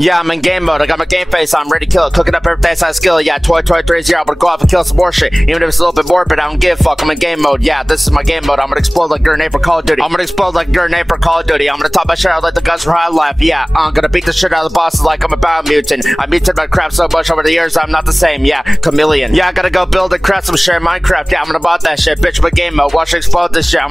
Yeah, I'm in game mode. I got my game face. I'm ready to kill it. Cooking up everything I skill. Yeah, toy, toy, three zero. I'm gonna go off and kill some more shit. Even if it's a little bit morbid, I don't give a fuck. I'm in game mode. Yeah, this is my game mode. I'm gonna explode like a grenade for Call of Duty. I'm gonna explode like a grenade for Call of Duty. I'm gonna top my shit out like the guns from High Life. Yeah, I'm gonna beat the shit out of the bosses like I'm a biomutant. I mutated my crap so much over the years, I'm not the same. Yeah, chameleon. Yeah, I gotta go build and craft some shit in Minecraft. Yeah, I'm gonna bot that shit. Bitch, with game mode. Watch it explode this shit. I'm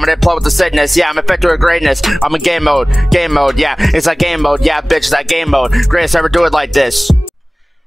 gonna play with the sickness. Yeah, I'm infected with greatness. I'm in game mode. Game mode. Yeah, it's like game mode. Yeah, bitch, that game mode. Greatest ever do it like this.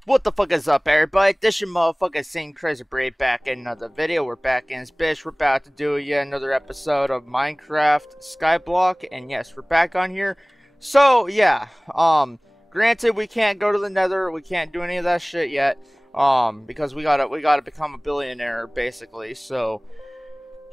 What the fuck is up, everybody? This your motherfucking Sing Crazy Braid back in another video. We're back in this bitch. We're about to do yet another episode of Minecraft Skyblock. And yes, we're back on here. So, yeah. Um, granted, we can't go to the nether. We can't do any of that shit yet. Um, because we gotta, we gotta become a billionaire, basically. So,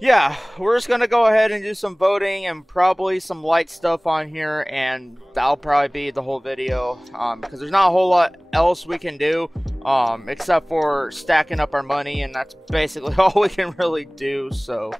yeah, we're just gonna go ahead and do some voting and probably some light stuff on here, and that'll probably be the whole video. Um, because there's not a whole lot else we can do, um, except for stacking up our money, and that's basically all we can really do. So,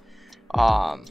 um,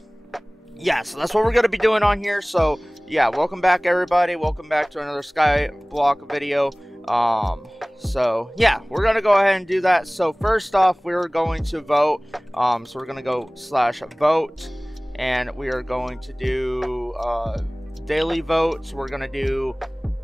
yeah, so that's what we're gonna be doing on here. So, yeah, welcome back, everybody. Welcome back to another Skyblock video. Um, so yeah, we're gonna go ahead and do that. So first off, we're going to vote. Um, so we're gonna go slash vote, and we are going to do uh, daily votes. We're gonna do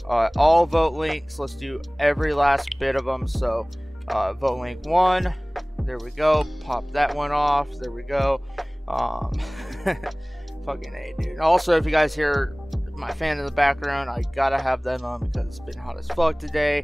uh, all vote links. Let's do every last bit of them. So uh, vote link one. There we go. Pop that one off. There we go. Um, fucking a dude. Also, if you guys hear my fan in the background. I gotta have them on because it's been hot as fuck today.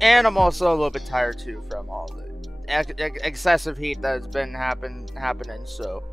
And I'm also a little bit tired too from all the ex excessive heat that's been happen happening. So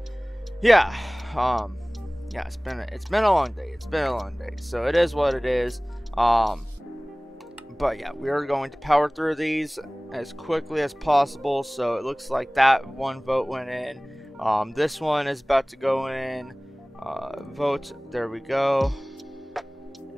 yeah, um, yeah, it's been a, it's been a long day. It's been a long day. So it is what it is. Um, but yeah, we are going to power through these as quickly as possible. So it looks like that one vote went in. Um, this one is about to go in. Uh, vote. There we go.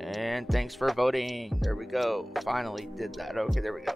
And thanks for voting. There we go. Finally did that. Okay, there we go.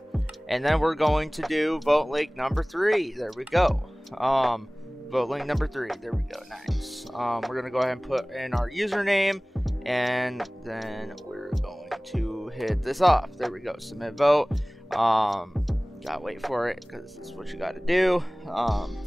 And then we're going to do vote link number three. There we go. Um, vote link number three. There we go. Nice. Um, we're gonna go ahead and put in our username, and then we're going to hit this off. There we go. Submit vote. Um, gotta wait for it because this is what you gotta do. Um,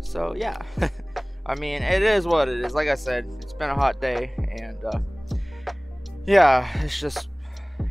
so yeah. I mean, it is what it is. Like I said, it's been a hot day, and uh, yeah, it's just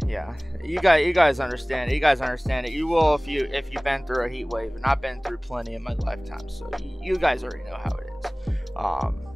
yeah. You guys, you guys understand it. You guys understand it. You will if you if you've been through a heat wave, and I've been through plenty in my lifetime. So you, guys already know how it is. Um,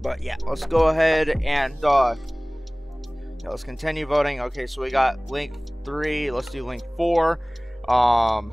but yeah, let's go ahead and uh, yeah, let's continue voting. Okay, so we got link three. Let's do link four. Um,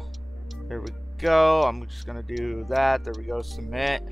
there we go. I'm just gonna do that. There we go. Submit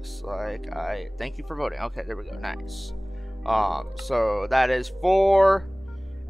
looks like I thank you for voting. Okay, there we go. Nice. Um, so that is four,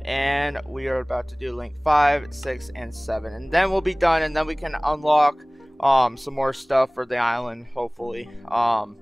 and we are about to do link five, six, and seven, and then we'll be done, and then we can unlock um some more stuff for the island, hopefully. Um,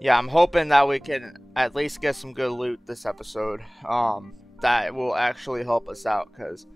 yeah, I'm hoping that we can at least get some good loot this episode. Um, that will actually help us out, cause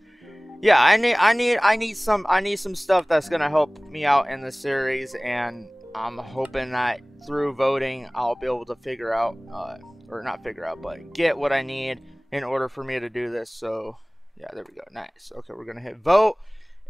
yeah, I need, I need, I need some, I need some stuff that's gonna help me out in the series, and I'm hoping that through voting, I'll be able to figure out, uh, or not figure out, but get what I need in order for me to do this. So, yeah, there we go. Nice. Okay, we're going to hit vote.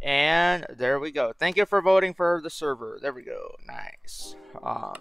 And there we go. Thank you for voting for the server. There we go. Nice. Um,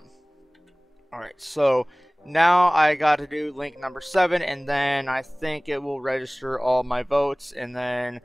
Alright, so now I got to do link number 7, and then I think it will register all my votes, and then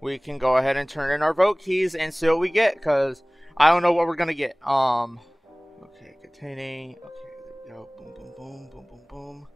we can go ahead and turn in our vote keys and see what we get, because I don't know what we're gonna get. Um, okay, containing. Okay, there we go. Boom, boom, boom, boom, boom, boom.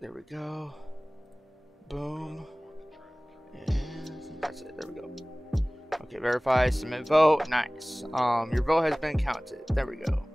There we go. Boom. And that's it. There we go. Okay, verify, submit vote. Nice. Um, your vote has been counted. There we go.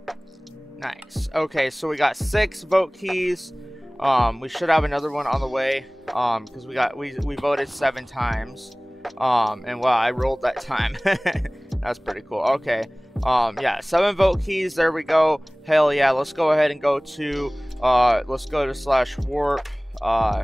Nice. Okay, so we got six vote keys. Um, we should have another one on the way. Um, because we got we we voted seven times. Um, and wow, I rolled that time. That's pretty cool. Okay. Um, yeah, seven vote keys. There we go. Hell yeah. Let's go ahead and go to, uh, let's go to slash warp. Uh,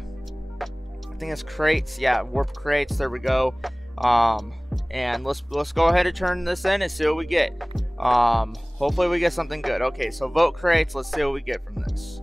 I think it's crates. Yeah, warp crates. There we go. Um, and let's let's go ahead and turn this in and see what we get. Um, hopefully we get something good. Okay, so vote crates. Let's see what we get from this.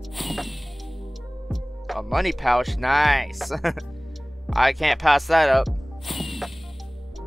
A money pouch, nice. I can't pass that up.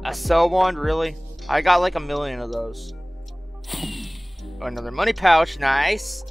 A sell one, really? I got like a million of those. Another money pouch, nice.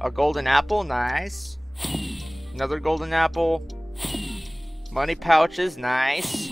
A golden apple, nice. Another golden apple. Money pouches, nice.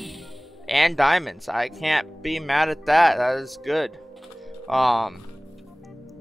And diamonds. I can't be mad at that. That is good. Um,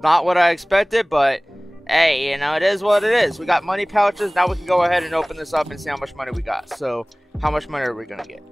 not what I expected, but hey, you know, it is what it is. We got money pouches. Now we can go ahead and open this up and see how much money we got. So, how much money are we going to get?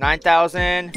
9,000,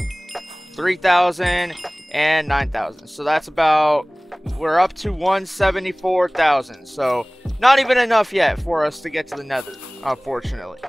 3,000, and 9,000. So that's about, we're up to 174,000. So, not even enough yet for us to get to the nether, unfortunately.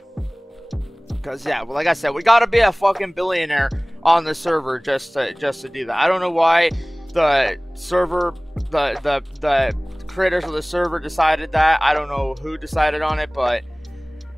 Because, yeah, well, like I said, we got to be a fucking billionaire on the server just to, just to do that. I don't know why the server, the, the, the creators of the server decided that. I don't know who decided on it, but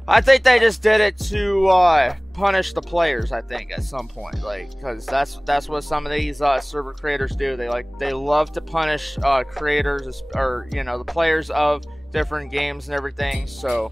I think they just did it to uh, punish the players. I think at some point, like, because that's that's what some of these uh, server creators do. They like they love to punish uh, creators or you know the players of different games and everything. So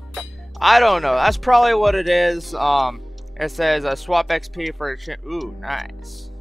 I don't know. That's probably what it is. Um, it says uh, swap XP for a Ooh, nice.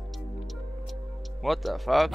What the fuck?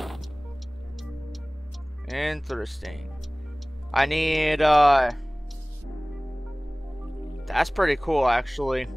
Interesting. I need, uh... That's pretty cool, actually.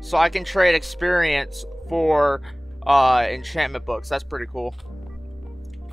So I can trade experience for uh, enchantment books. That's pretty cool.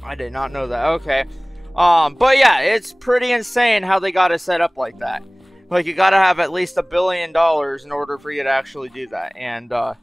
I did not know that. Okay. Um, but yeah, it's pretty insane how they got it set up like that. Like, you gotta have at least a billion dollars in order for you to actually do that. And, uh,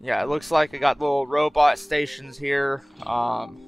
yeah, it looks like I got little robot stations here. Um,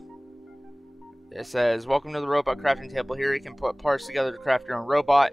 it says, welcome to the robot crafting table. Here you can put parts together to craft your own robot.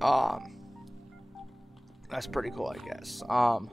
Um, that's pretty cool, I guess. Um,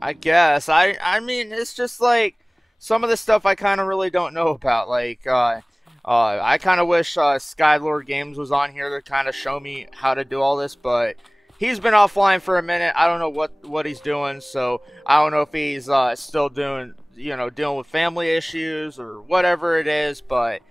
I guess. I, I mean, it's just like some of the stuff I kind of really don't know about. Like, uh, uh, I kind of wish uh, Skylord Games was on here to kind of show me how to do all this, but he's been offline for a minute. I don't know what what he's doing, so I don't know if he's uh, still doing you know, dealing with family issues or whatever it is. But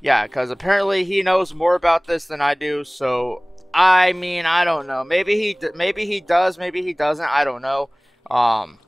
yeah, because apparently he knows more about this than I do. So I mean, I don't know. Maybe he maybe he does, maybe he doesn't. I don't know. Um,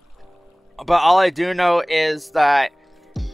but all I do know is that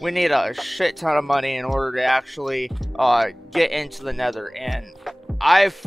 we need a shit ton of money in order to actually uh, get into the Nether, and I've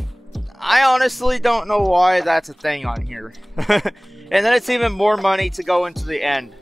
I honestly don't know why that's a thing on here. and then it's even more money to go into the end.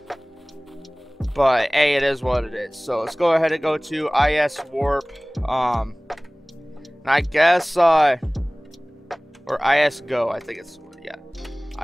But hey, it is what it is. So let's go ahead and go to IS Warp. Um, and I guess, uh, or IS Go. I think it's, yeah,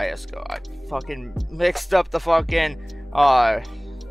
IS Go. I fucking mixed up the fucking, uh,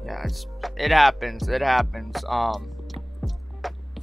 yeah, it happens. It happens. Um,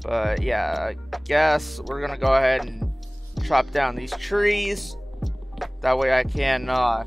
but yeah, I guess we're gonna go ahead and chop down these trees. That way I can, uh,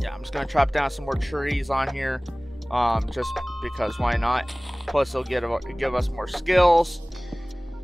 yeah, I'm just gonna chop down some more trees on here um, just because why not? Plus, it'll get give us more skills.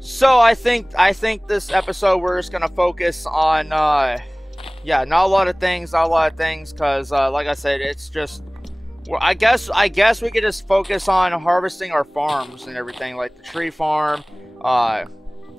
So I think I think this episode we're just gonna focus on, uh, yeah, not a lot of things, not a lot of things, because uh, like I said, it's just. Well, I guess I guess we could just focus on harvesting our farms and everything, like the tree farm, uh,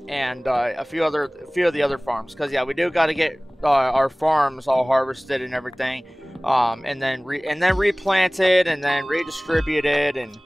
and uh, a few other a few of the other farms. Because yeah, we do got to get uh, our farms all harvested and everything um, and then re- and then replanted and then redistributed and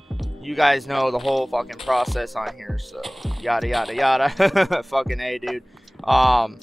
you guys know the whole fucking process on here so yada yada yada fucking a dude um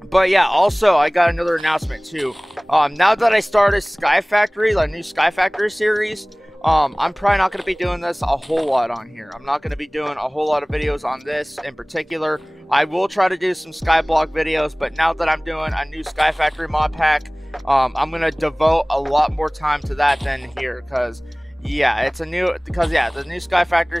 but yeah also i got another announcement too um now that i started sky factory the new sky factory series um, I'm probably not going to be doing this a whole lot on here. I'm not going to be doing a whole lot of videos on this in particular. I will try to do some Skyblock videos, but now that I'm doing a new Sky Factory mod pack, um, I'm gonna devote a lot more time to that than here because yeah it's a new because yeah the new sky factory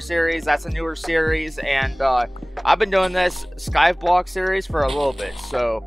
series that's a newer series and uh, i've been doing this sky block series for a little bit so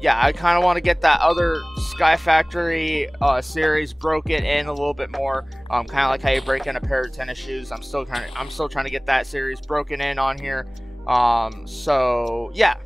yeah i kind of want to get that other sky factory uh, series broken in a little bit more um, kind of like how you break in a pair of tennis shoes i'm still of i'm still trying to get that series broken in on here um, so yeah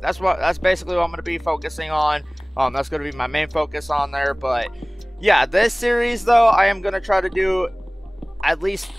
that's what that's basically what i'm going to be focusing on um, that's going to be my main focus on there. But yeah, this series though, I am going to try to do at least.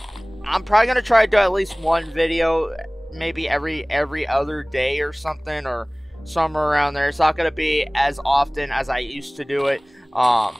I'm probably to try to do at least one video maybe every every other day or something or somewhere around there. It's not gonna be as often as I used to do it. Um,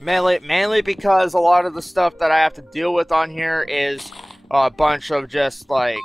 mainly mainly because a lot of the stuff that I have to deal with on here is a bunch of just like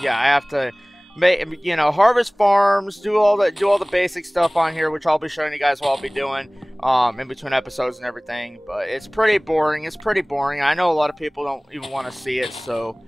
yeah I have to make you know harvest farms do all the do all the basic stuff on here which I'll be showing you guys what I'll be doing um, in between episodes and everything but it's pretty boring. It's pretty boring. I know a lot of people don't even want to see it so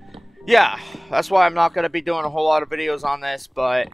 yeah. That's why I'm not going to be doing a whole lot of videos on this but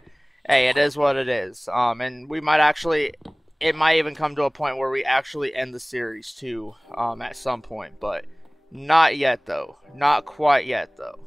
hey it is what it is. Um, and we might actually it might even come to a point where we actually end the series too um, at some point but not yet though. Not quite yet though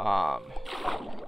um,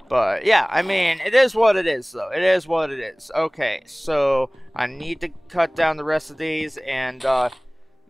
but yeah, I mean, it is what it is, though. It is what it is. Okay, so I need to cut down the rest of these, and uh,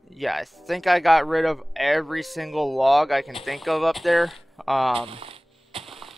yeah, I think I got rid of every single log I can think of up there. Um,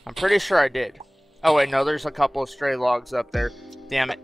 I'm pretty sure I did. Oh wait, no, there's a couple of stray logs up there. Damn it.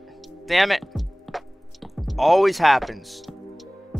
Damn it. Always happens.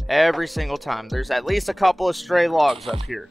Every single time. There's at least a couple of stray logs up here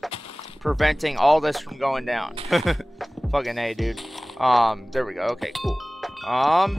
preventing all this from going down. Fucking A, dude. Um, there we go. Okay, cool. Um,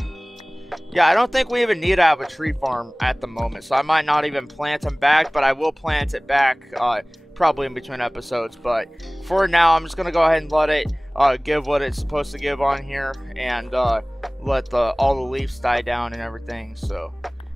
yeah, I don't think we even need to have a tree farm at the moment, so I might not even plant them back, but I will plant it back, uh, probably in between episodes, but for now, I'm just going to go ahead and let it, uh, give what it's supposed to give on here, and, uh, let the, all the leaves die down and everything, so,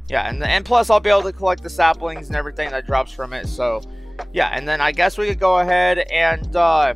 yeah, and, and plus I'll be able to collect the saplings and everything that drops from it, so, yeah, and then I guess we could go ahead and, uh,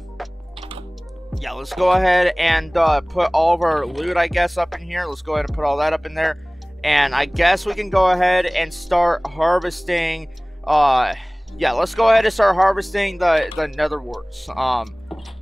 yeah, let's go ahead and uh, put all of our loot, I guess, up in here. Let's go ahead and put all that up in there. And I guess we can go ahead and start harvesting, uh, yeah, let's go ahead and start harvesting the, the nether warts, um,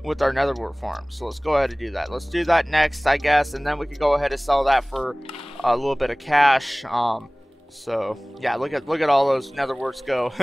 with our nether wart farm. So let's go ahead and do that. Let's do that next, I guess, and then we can go ahead and sell that for a little bit of cash, um, so yeah, look at look at all those nether warts go.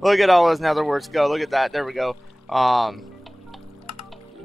look at all those nether warts go. Look at that. There we go. Um,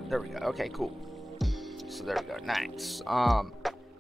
there we go. Okay, cool. So there we go. Nice. Um,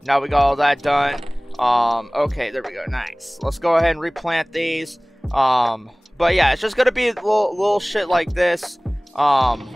now we got all that done. Um, okay, there we go. Nice. Let's go ahead and replant these. Um, but yeah, it's just gonna be a little little shit like this. Um,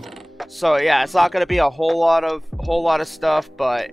so yeah, it's not gonna be a whole lot of whole lot of stuff, but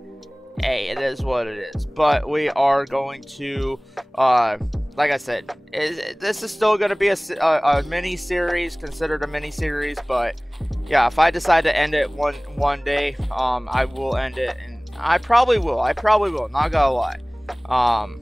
hey, it is what it is. But we are going to, uh, like I said, is, this is still going to be a, a, a, mini series, considered a mini series. But yeah, if I decide to end it one one day, um, I will end it, and I probably will. I probably will. Not gonna lie. Um,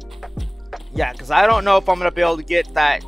yeah, because I don't know if I'm gonna be able to get that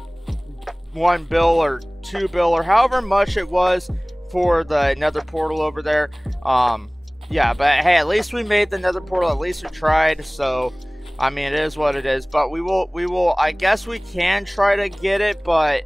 one bill or two bill or however much it was for the nether portal over there. Um, yeah, but hey, at least we made the nether portal. At least we tried. So, I mean, it is what it is. But we will, we will. I guess we can try to get it, but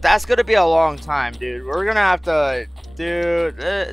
that's gonna be a long time, dude. We're gonna have to, dude. Uh,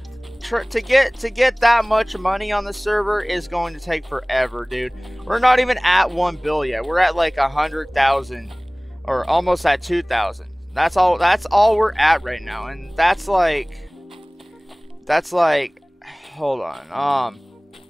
to get to get that much money on the server is going to take forever, dude. We're not even at one bill yet. We're at like a hundred thousand, or almost at two thousand. That's all. That's all we're at right now, and that's like, that's like hold on. Um,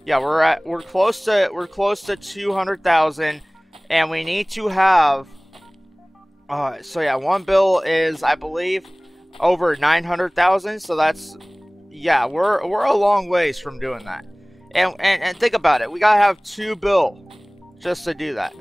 yeah, we're at we're close to we're close to two hundred thousand, and we need to have. Uh, so yeah, one bill is I believe over nine hundred thousand. So that's yeah, we're we're a long ways from doing that. And, and and think about it, we gotta have two bill just to do that.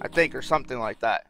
I think, or something like that.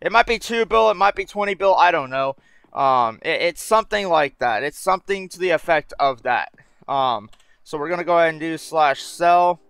It might be two bill, it might be twenty bill. I don't know. Um, it, it's something like that. It's something to the effect of that. Um, so we're gonna go ahead and do slash sell.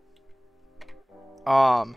Um,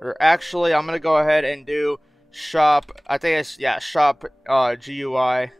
or actually, I'm gonna go ahead and do shop. I think it's yeah, shop uh, GUI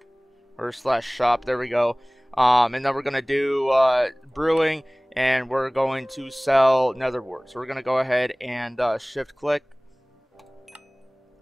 or slash shop. There we go. Um, and then we're gonna do uh, brewing, and we're going to sell nether wart. So we're gonna go ahead and uh, shift click.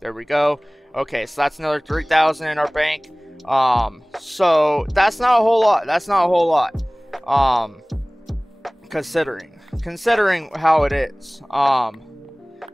There we go. Okay, so that's another 3,000 in our bank. Um, so that's not a whole lot. That's not a whole lot. Um, considering considering how it is. Um,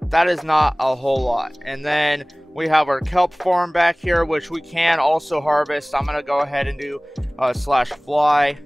that is not a whole lot. And then we have our kelp farm back here, which we can also harvest. I'm gonna go ahead and do uh, slash fly.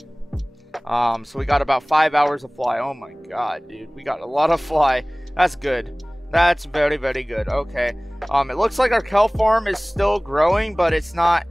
Um, so we got about five hours of fly. Oh my god, dude, we got a lot of fly. That's good. That's very, very good. Okay. Um, it looks like our kelp farm is still growing, but it's not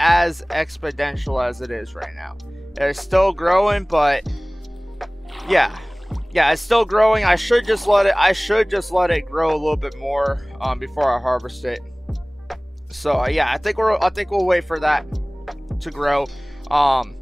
as exponential as it is right now. It's still growing, but yeah, yeah, it's still growing. I should just let it. I should just let it grow a little bit more um, before I harvest it. So uh, yeah, I think we're. I think we'll wait for that to grow. Um,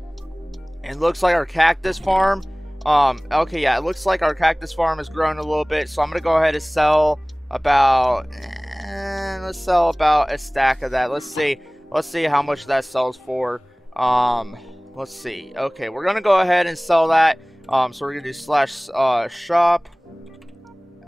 it looks like our cactus farm. Um, okay, yeah, it looks like our cactus farm has grown a little bit. So I'm gonna go ahead and sell about. Eh, let's sell about a stack of that. Let's see. Let's see how much that sells for. Um, let's see. Okay, we're gonna go ahead and sell that. Um, so we're gonna do slash uh, shop,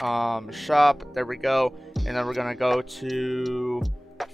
um, shop. There we go. And then we're gonna go to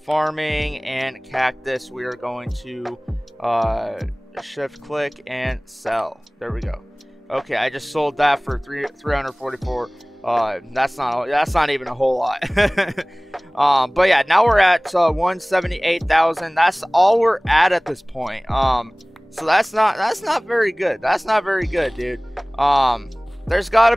farming and cactus. We are going to uh, shift click and sell. There we go. Okay, I just sold that for three 344. Uh, that's not that's not even a whole lot. um, but yeah, now we're at uh, 178,000. That's all we're at at this point. Um, so that's not that's not very good. That's not very good, dude. Um, there's got to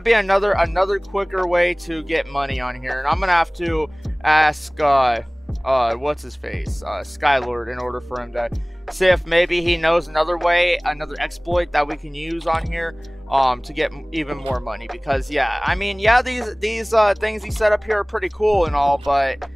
be another another quicker way to get money on here, and I'm gonna have to ask uh, uh, what's his face, uh, Skylord, in order for him to see if maybe he knows another way, another exploit that we can use on here, um, to get even more money. Because yeah, I mean, yeah, these these uh, things he set up here are pretty cool and all, but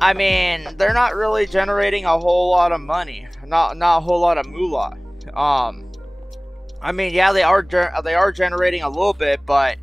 I mean, they're not really generating a whole lot of money, not not a whole lot of moolah. Um, I mean, yeah, they are they are generating a little bit, but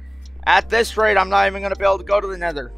at this rate, I'm not even gonna be able to go to the Nether.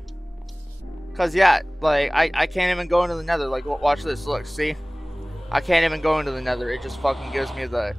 Cause yeah, like I I can't even go into the Nether. Like watch this. Look, see, I can't even go into the Nether. It just fucking gives me the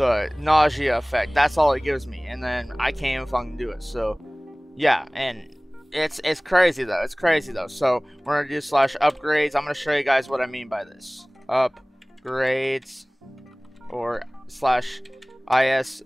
the nausea effect. That's all it gives me, and then I can't even fucking do it. So yeah, and it's it's crazy though. It's crazy though. So we're gonna do slash upgrades. I'm gonna show you guys what I mean by this. Upgrades or slash is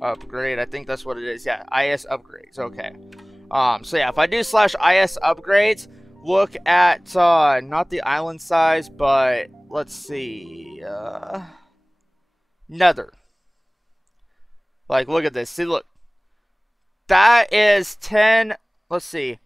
upgrade. I think that's what it is. Yeah, is upgrades. Okay. Um, so yeah, if I do slash is upgrades, look at uh, not the island size, but let's see, uh, Nether. Like, look at this. See, look. That is 10, let's see,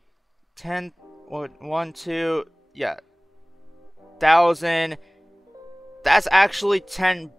10, 1, 2, yeah, thousand. That's actually 10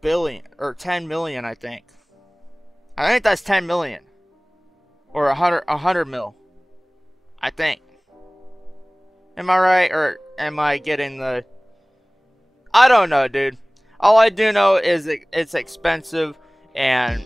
billion or 10 million, I think. I think that's 10 million or a hundred a hundred mil. I think. Am I right or am I getting the? I don't know, dude. All I do know is it, it's expensive and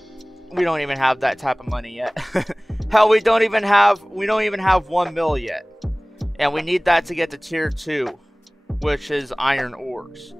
we don't even have that type of money yet. Hell, we don't even have we don't even have one mil yet, and we need that to get to tier two, which is iron ores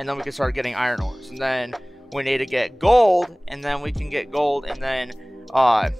and then we can start getting iron ores. And then we need to get gold, and then we can get gold, and then, uh,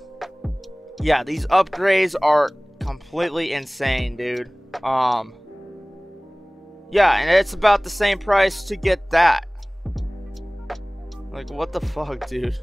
yeah, these upgrades are completely insane, dude. Um, yeah, and it's about the same price to get that. Like, what the fuck, dude?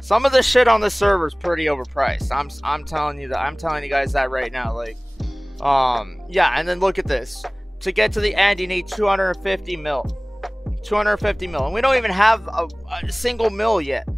Some of the shit on the server is pretty overpriced. I'm, I'm telling you that. I'm telling you guys that right now. Like, um, yeah, and then look at this to get to the end, you need 250 mil. 250 mil, and we don't even have a, a single mil yet.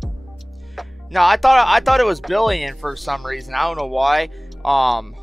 No, I thought I thought it was billion for some reason. I don't know why. Um,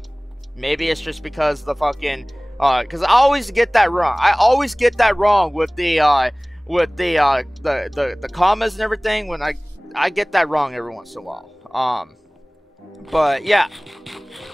maybe it's just because the fucking uh, because I always get that wrong. I always get that wrong with the uh, with the uh, the the the commas and everything. When I I get that wrong every once in a while. Um, but yeah,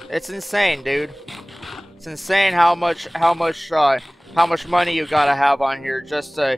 it's insane, dude. It's insane how much how much uh, how much money you gotta have on here just to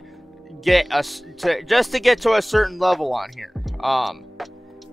get us to just to get to a certain level on here. Um,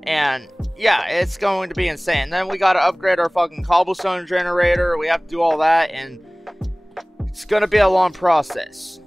and yeah, it's going to be insane. Then we gotta upgrade our fucking cobblestone generator. We have to do all that, and it's gonna be a long process.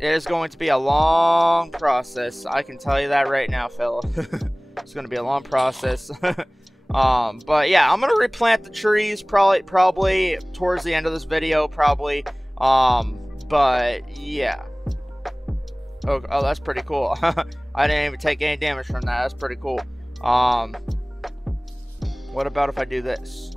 It is going to be a long process. I can tell you that right now, fella. it's gonna be a long process. Um, but yeah, I'm gonna replant the trees probably probably towards the end of this video, probably. Um, but yeah. Oh, oh that's pretty cool. I didn't even take any damage from that. That's pretty cool. Um, what about if I do this?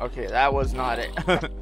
Okay, that was not it.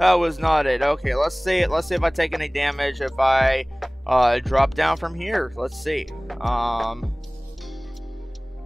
That was not it. Okay, let's see. Let's see if I take any damage if I uh, drop down from here. Let's see. Um,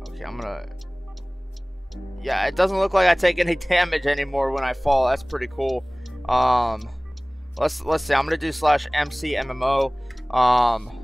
okay, I'm gonna yeah, it doesn't look like I take any damage anymore when I fall. That's pretty cool. Um, let's let's see. I'm gonna do slash MC MMO. Um,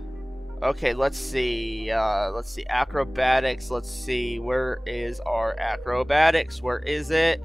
Okay, let's see. Uh, let's see. Acrobatics. Let's see. Where is our acrobatics? Where is it?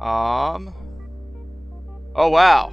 Um. Oh, wow.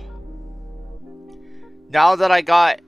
Now that I got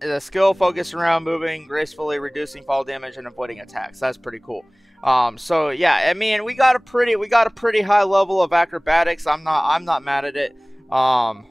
the skill focused around moving gracefully, reducing fall damage, and avoiding attacks. That's pretty cool. Um, so yeah, I mean, we got a pretty, we got a pretty high level of acrobatics. I'm not, I'm not mad at it. Um,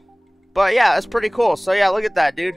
but yeah, that's pretty cool. So yeah, look at that, dude.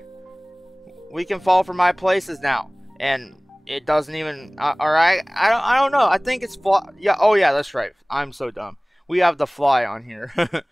We can fall from high places now, and it doesn't even. Uh, all right, I don't, I don't know. I think it's fly. Yeah. Oh yeah, that's right. I'm so dumb. We have the fly on here.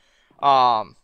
um,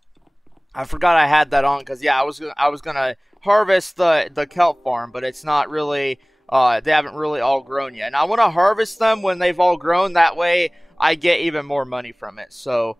I forgot I had that on because yeah, I was gonna, I was gonna harvest the the kelp farm, but it's not really. Uh, they haven't really all grown yet, and I want to harvest them when they've all grown. That way, I get even more money from it. So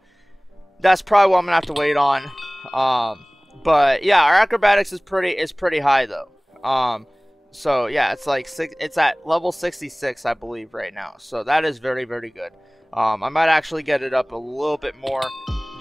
that's probably what I'm gonna have to wait on. Um, but yeah, our acrobatics is pretty is pretty high though. Um, so yeah, it's like six, it's at level 66, I believe, right now. So that is very very good. Um, I might actually get it up a little bit more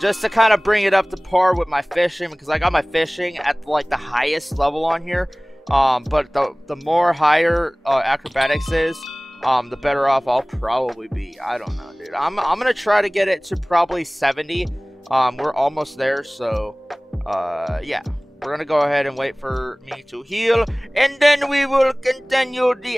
just to kind of bring it up to par with my fishing because I got my fishing at like the highest level on here. Um, but the the more higher uh, acrobatics is, um, the better off I'll probably be. I don't know, dude. I'm I'm gonna try to get it to probably 70. Um, we're almost there, so uh, yeah. We're gonna go ahead and wait for me to heal, and then we will continue the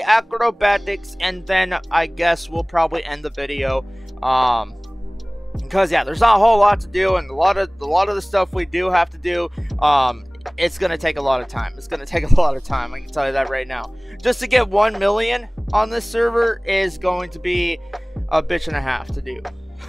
acrobatics, and then I guess we'll probably end the video. Um, because yeah, there's not a whole lot to do, and a lot of a lot of the stuff we do have to do, um, it's gonna take a lot of time. It's gonna take a lot of time. I can tell you that right now. Just to get one million on this server is going to be a bitch and a half to do.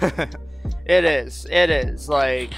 it is. It is like.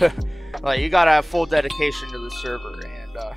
like you gotta have full dedication to the server and uh,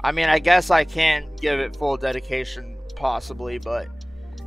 i mean i guess i can give it full dedication possibly but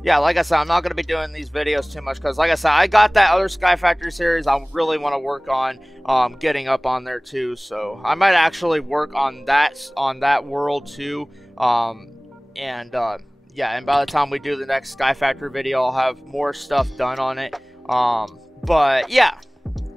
yeah like i said i'm not going to be doing these videos too much because like i said i got that other sky factory series i really want to work on um, getting up on there too so i might actually work on that on that world too um, and uh, yeah and by the time we do the next sky factory video i'll have more stuff done on it um, but yeah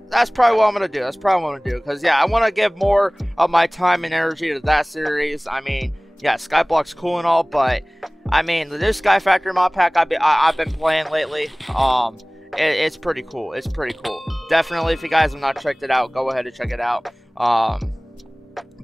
that's probably what I'm gonna do. That's probably what I'm gonna do. Cause yeah, I want to give more of my time and energy to that series. I mean, yeah, Skyblock's cool and all, but I mean, the new Sky Factory mod pack I've been I, have been playing lately. Um, it, it's pretty cool. It's pretty cool. Definitely, if you guys have not checked it out, go ahead and check it out. Um,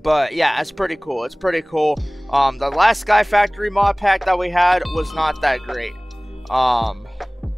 but yeah, it's pretty cool. It's pretty cool. Um, the last Sky Factory mod pack that we had was not that great. Um,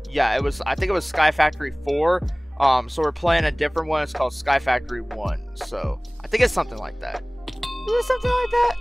yeah, it was. I think it was Sky Factory 4 um, so we're playing a different one. It's called Sky Factory 1. So I think it's something like that. Is it something like that?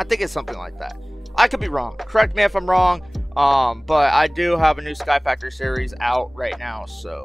I think it's something like that. I could be wrong. Correct me if I'm wrong. Um, but I do have a new Sky Factory series out right now. So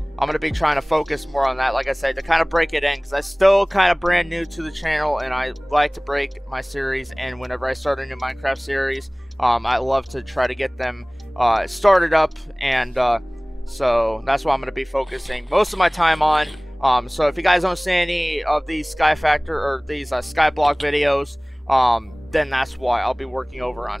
I'm to be trying to focus more on that, like I said, to kind of break it in. Because I'm still kind of brand new to the channel. And I like to break my series. And whenever I start a new Minecraft series, um, I love to try to get them uh, started up and... Uh, so that's what I'm to be focusing most of my time on. Um, so if you guys don't see any of these Sky Factor or these uh, Skyblock videos, um, then that's why I'll be working over on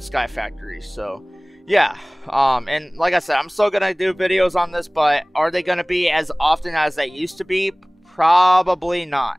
Sky Factory. So yeah, um, and like I said, I'm still going to do videos on this, but are they going to be as often as they used to be? Probably not.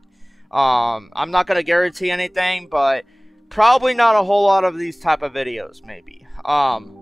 Um, I'm not going to guarantee anything, but probably not a whole lot of these type of videos, maybe. Um,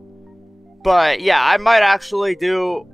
but yeah, I might actually do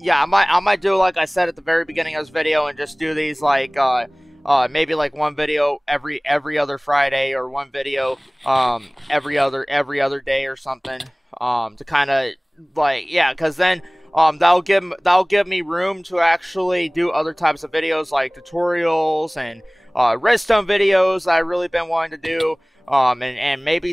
yeah, I might I might do like I said at the very beginning of this video and just do these like uh uh maybe like one video every every other Friday or one video um every other every other day or something um to kind of like yeah, cuz then um that'll give that'll give me room to actually do other types of videos like tutorials and uh redstone videos that I've really been wanting to do um, and, and maybe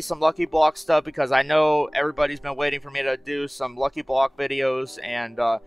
some Lucky Block stuff because I know everybody's been waiting for me to do some Lucky Block videos and uh,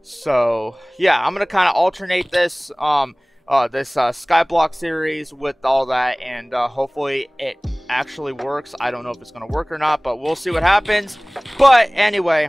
so yeah, I'm gonna kind of alternate this um uh, this uh, Skyblock series with all that, and uh, hopefully it actually works. I don't know if it's gonna work or not, but we'll see what happens. But anyway,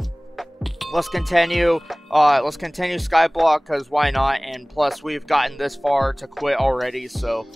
let's continue. Uh, let's continue Skyblock because why not? And plus, we've gotten this far to quit already, so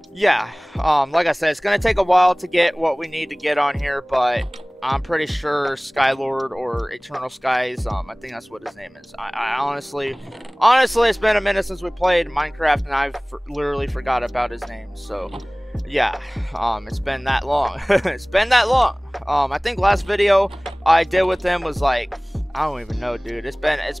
yeah. Um, like I said, it's gonna take a while to get what we need to get on here, but I'm pretty sure Skylord or Eternal Skies, um, I think that's what his name is. I, I honestly, honestly, it's been a minute since we played Minecraft, and I've literally forgot about his name. So, yeah, um, it's been that long. it's been that long. Um, I think last video I did with him was like, I don't even know, dude. It's been it's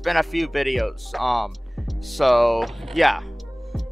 been a few videos. Um, so yeah,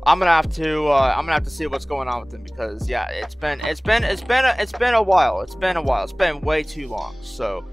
I'm gonna have to uh, I'm gonna have to see what's going on with him because yeah, it's been it's been it's been a, it's been a while. It's been a while. It's been way too long. So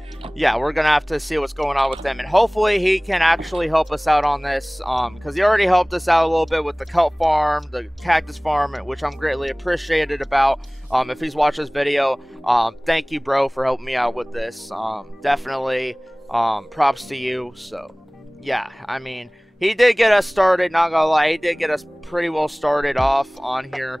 yeah, we're gonna have to see what's going on with them, and hopefully he can actually help us out on this. Um, because he already helped us out a little bit with the kelp farm, the cactus farm, which I'm greatly appreciated about. Um, if he's watched this video, um, thank you, bro, for helping me out with this. Um, definitely, um, props to you. So, yeah, I mean, he did get us started. Not gonna lie, he did get us pretty well started off on here.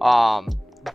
Um,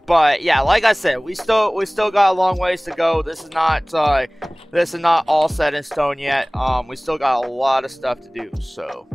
but yeah, like I said, we still we still got a long ways to go. This is not uh, this is not all set in stone yet. Um, we still got a lot of stuff to do. So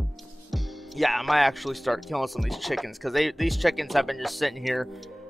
yeah, I might actually start killing some of these chickens because these chickens have been just sitting here,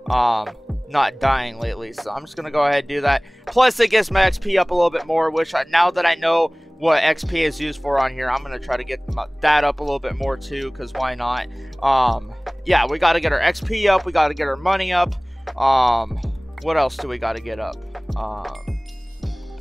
um, not dying lately. So I'm just gonna go ahead and do that. Plus, it gets my XP up a little bit more. Which I, now that I know what XP is used for on here, I'm gonna try to get that up a little bit more too. Cause why not? Um, yeah, we got to get our XP up. We got to get our money up. Um, what else do we got to get up? Um,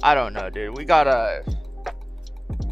I don't know, dude. We gotta.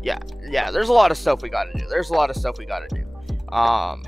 Yeah, yeah. There's a lot of stuff we gotta do. There's a lot of stuff we gotta do. Um,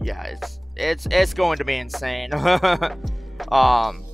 yeah. It's it's it's going to be insane. um.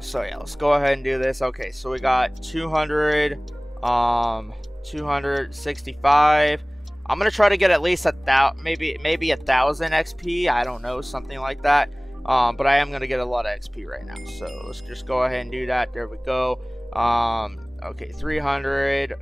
So yeah, let's go ahead and do this. Okay, so we got 200, um, 265. I'm gonna try to get at least a thousand, maybe maybe a thousand XP. I don't know, something like that. Um, but I am to get a lot of XP right now. So let's just go ahead and do that. There we go. Um, okay, 300,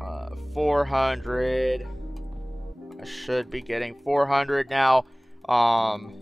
uh, 400. I should be getting 400 now. Um,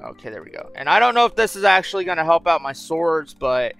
okay, there we go. And I don't know if this is actually to help out my swords, but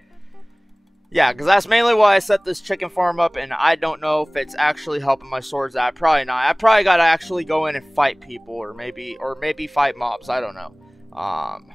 yeah, because that's mainly why I set this chicken farm up, and I don't know if it's actually helping my swords out. Probably not. I probably got to actually go in and fight people, or maybe, or maybe fight mobs. I don't know. Um,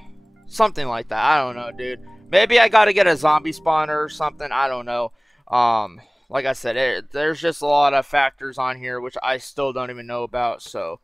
something like that. I don't know, dude. Maybe I got to get a zombie spawner or something. I don't know. Um, like I said, it, there's just a lot of factors on here which I still don't even know about. So,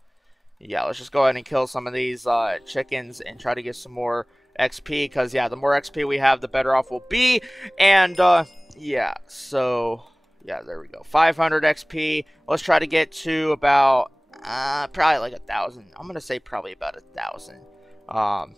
yeah, let's just go ahead and kill some of these uh, chickens and try to get some more XP. Because, yeah, the more XP we have, the better off we'll be. And, uh, yeah, so, yeah, there we go. 500 XP. Let's try to get to about, uh, probably like a thousand. I'm going to say probably about a thousand. Um,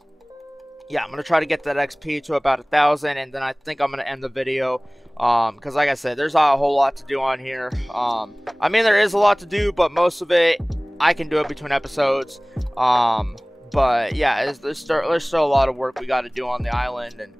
yeah, I'm going to try to get that XP to about a thousand, and then I think I'm going to end the video. Um, because like I said, there's not a whole lot to do on here. Um, I mean, there is a lot to do, but most of it, I can do it between episodes. Um, but yeah, there's still, there's still a lot of work we got to do on the island, and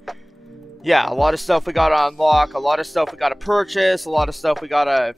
yeah, a lot of stuff we got to unlock, a lot of stuff we got to purchase, a lot of stuff we got to,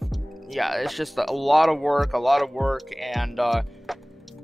yeah, it's just a lot of work, a lot of work, and, uh,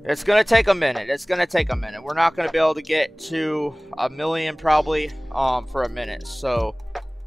it's to take a minute. It's to take a minute. We're not to be able to get to a million probably um, for a minute. So,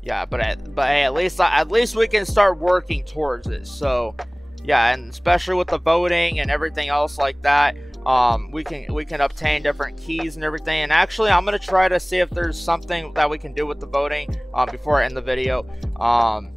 yeah, but at, but hey, at least at least we can start working towards it. So, yeah, and especially with the voting and everything else like that, um, we can we can obtain different keys and everything. And actually, I'm gonna try to see if there's something that we can do with the voting um, before I end the video. Um,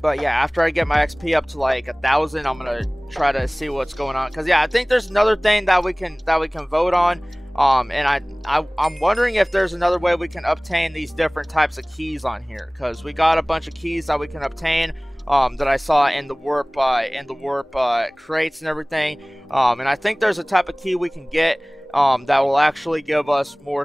but yeah, after I get my XP up to like a thousand, I'm gonna try to see what's going on. Cause yeah, I think there's another thing that we can that we can vote on. Um, and I, I I'm wondering if there's another way we can obtain these different types of keys on here. Cause we got a bunch of keys that we can obtain. Um, that I saw in the warp uh, in the warp uh, crates and everything. Um, and I think there's a type of key we can get um, that will actually give us more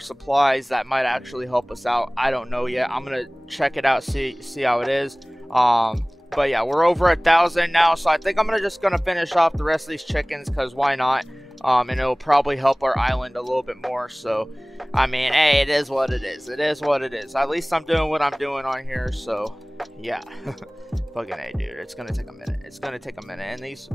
supplies that might actually help us out. I don't know yet. I'm gonna check it out, see see how it is. Um, but yeah, we're over a thousand now, so I think I'm gonna just gonna finish off the rest of these chickens because why not? Um, and it'll probably help our island a little bit more. So, I mean, hey, it is what it is. It is what it is. At least I'm doing what I'm doing on here. So, yeah. Fucking hey, dude. It's gonna take a minute. It's gonna take a minute. And these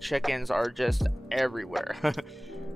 chickens are just everywhere.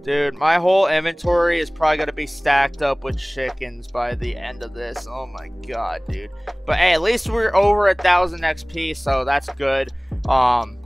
Dude, my whole inventory is probably to be stacked up with chickens by the end of this. Oh my god, dude. But hey, at least we're over a thousand XP, so that's good. Um,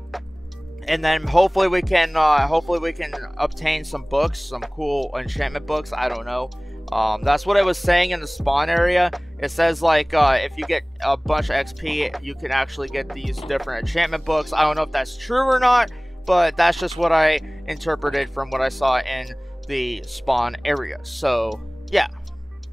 and then hopefully we can, uh, hopefully we can obtain some books, some cool enchantment books. I don't know. Um, that's what I was saying in the spawn area. It says like uh, if you get a bunch of XP, you can actually get these different enchantment books. I don't know if that's true or not but that's just what I interpreted from what I saw in the spawn area. So, yeah.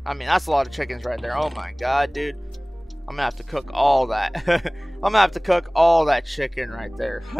I mean, that's a lot of chickens right there. Oh my god, dude. I'm gonna have to cook all that. I'm gonna have to cook all that chicken right there.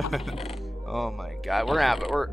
oh my god, we're gonna have. We're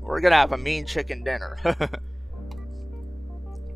we're gonna have a mean chicken dinner.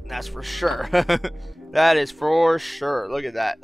That's for sure. that is for sure. Look at that.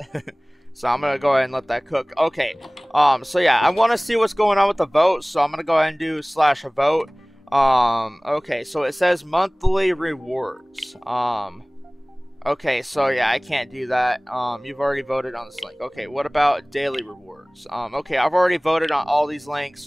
so I'm gonna go ahead and let that cook. Okay. Um. So yeah, I want to see what's going on with the vote. So I'm gonna go ahead and do slash a vote. Um. Okay. So it says monthly rewards. Um. Okay, so yeah, I can't do that. Um, you've already voted on this link. Okay, what about daily rewards? Um, okay, I've already voted on all these links.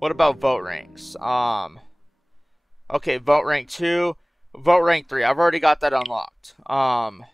What about vote ranks? Um, okay, vote rank 2, vote rank 3. I've already got that unlocked. Um,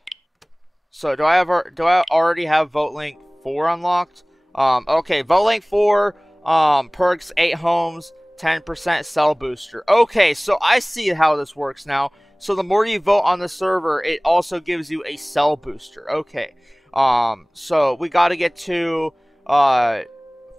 so do I have do I already have vote link 4 unlocked? Um, okay, vote link 4, um, perks 8 homes, 10% sell booster. Okay, so I see how this works now. So the more you vote on the server, it also gives you a sell booster. Okay. Um, so we got to get to uh,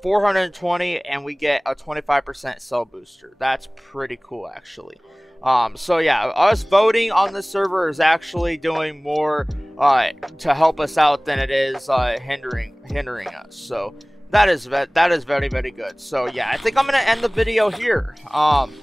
420 and we get a 25% sell booster. That's pretty cool, actually. Um, so yeah, us voting on the server is actually doing more uh, to help us out than it is uh, hindering hindering us. So that is that is very very good. So yeah, I think I'm gonna end the video here. Um,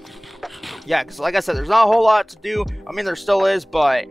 yeah, because like I said, there's not a whole lot to do. I mean, there still is, but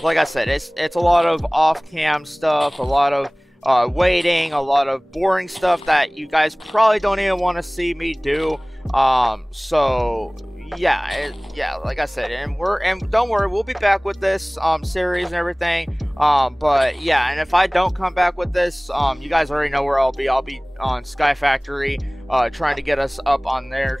like I said, it's it's a lot of off-cam stuff, a lot of uh, waiting, a lot of boring stuff that you guys probably don't even want to see me do. Um, so yeah, it, yeah, like I said, and we're and don't worry, we'll be back with this um series and everything. Um, but yeah, and if I don't come back with this, um, you guys already know where I'll be. I'll be on Sky Factory, uh, trying to get us up on there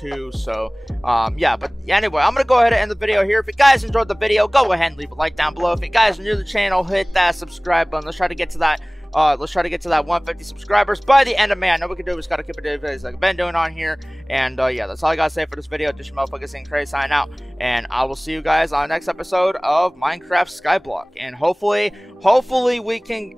too. So um, yeah, but anyway, I'm gonna go ahead and end the video here. If you guys enjoyed the video, go ahead and leave a like down below. If you guys are new to the channel, hit that subscribe button. Let's try to get to that uh, let's try to get to that 150 subscribers by the end of May. I know we can do it. We just got to keep it videos like I've been doing on here. And uh, yeah, that's all I got to say for this video. Just motherfuckers Ceen Crazy sign out. And I will see you guys on the next episode of Minecraft Skyblock. And hopefully, hopefully we can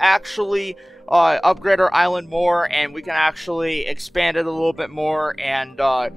actually uh, upgrade our island more and we can actually expand it a little bit more and uh,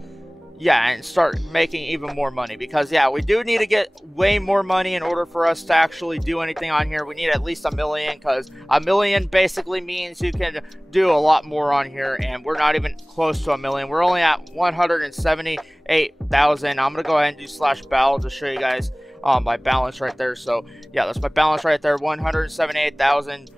yeah, and start making even more money. Because, yeah, we do need to get way more money in order for us to actually do anything on here. We need at least a million, because a million basically means you can do a lot more on here, and we're not even close to a million. We're only at 178,000. I'm to go ahead and do slash battle to show you guys um, my balance right there. So, yeah, that's my balance right there, 178,000.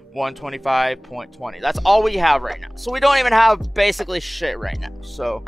125.20. That's all we have right now. So we don't even have basically shit right now. So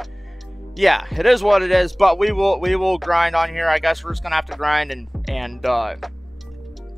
yeah, it is what it is. But we will we will grind on here. I guess we're just gonna have to grind and and uh,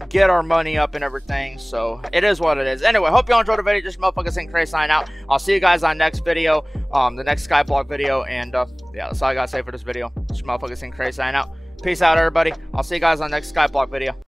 get our money up and everything. So it is what it is. Anyway, hope you all enjoyed the video. Just motherfuckers Ceen Crazy sign out. I'll see you guys on next video, um, the next Skyblock video. And uh, yeah, that's all I gotta say for this video. Just motherfuckers Ceen Crazy sign out. Peace out, everybody. I'll see you guys on next Skyblock video.